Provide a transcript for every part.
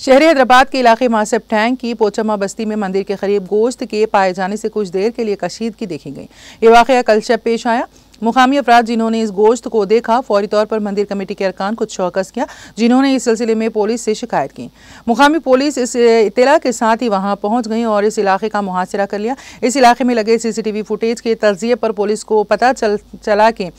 शहरी हैदराबाद के इलाके मासब टैंक की पोचमा बस्ती में मंदिर के करीब गोश्त के पाए जाने से कुछ देर के लिए कशीदगी देखी गई। ये वाक़ कल शब पेश आया। मुकामी अफराद जिन्होंने इस गोश्त को देखा, फौरी तौर पर मंदिर कमेटी के अरकान को चौकस किया, जिन्होंने इस सिलसिले में पुलिस से शिकायत की। मुकामी पुलिस इस इतला के साथ ही वहाँ पहुँच गई और इस इलाके का मुहासरा कर लिया। इस इलाके में लगे सीसीटीवी फुटेज के तजिए पर पुलिस को पता चल, चला कि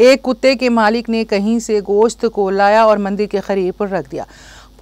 एक कुत्ते के मालिक ने कहीं से गोश्त को लाया और मंदिर के करीब रख दिया।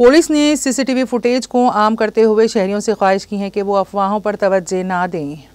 पुलिस ने सीसीटीवी फुटेज को आम करते हुए शहरियों से ख्वाहिश की है कि वो अफवाहों पर तवज्जो ना दें।